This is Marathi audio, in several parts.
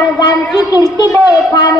महाराजांची कीर्ती बेफान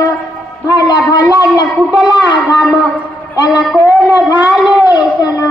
भाला भल्यांना कुठला घाम. त्याला कोण घाले सण?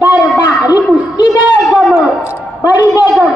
दरबारी कुस्ती बेगम. बडी बेगम.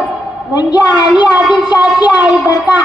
म्हणजे आली आदिलशाची आई बरका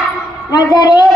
नजरे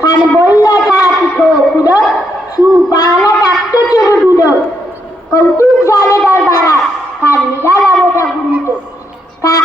खान बोलला का तिथं पुढं सुबाला टाकतो चिरडुड कौतुक झाले दरबारात खान निघाला मोठा गुरुतो का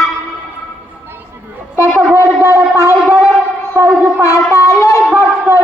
त्याचं घोडगळ पायगळ फौज पाहता आलंय भक्कळ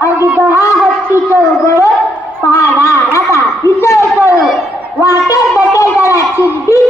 अगदी दहा हत्तीचं गळ पहाडा का पिसळ कळ वाटेत बटेल त्याला चिड्डी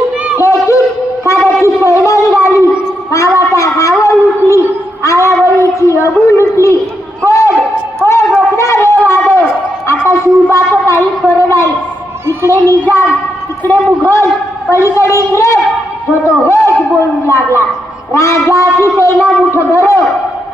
राजाची सेना मुठ भर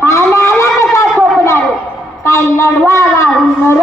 खाण्याला कसा ठोकणार काय लढवा वाहून नर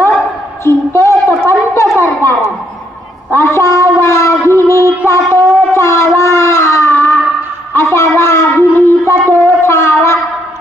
चिंतेत पंत सरदार. अशा वाघिणीचा तो चावा अशा वाघिणीचा तो छावा.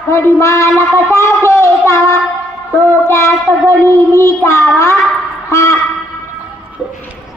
घडी गडिमाला कसा खेचावा तो त्यात गडी मी कावा हा.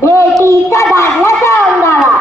भेटीचा धाडला अंगावा.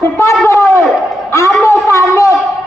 प्रतापगडावर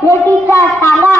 सामने भेटीचा सांगा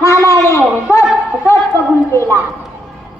खानाने सत सत बघून केला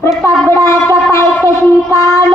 प्रतापगडाच्या पायथ्याशी काल.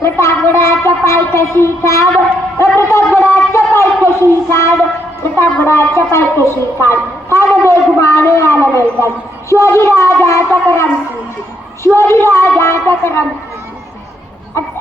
प्रतापगडाच्या पायथ्याशी कान प्रतापगडाच्या पायथ्याशी काढ प्रतापगडाच्या पायथ्याशी कान काल बेजुबाने आलं नाही जात. शिवाजी राजाचा करामती शिवाजी राजाचा करामती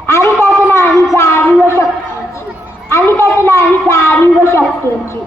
आणि त्याचं नाही जाणीव शक्तीची. आणि त्याचं नाही जाणीव शक्तीची.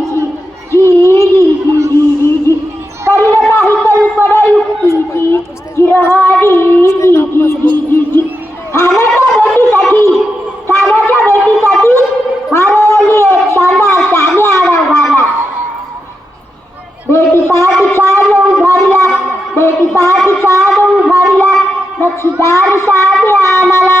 Dedicati padre, varila, Lakshidari Sadi Amala,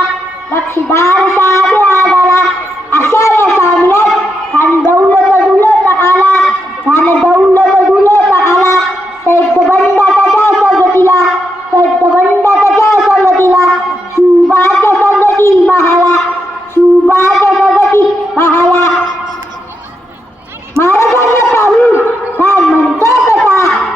Lakshidari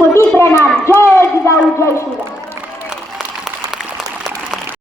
कोटी प्रणाम जय जिजाऊ जय श्रीराम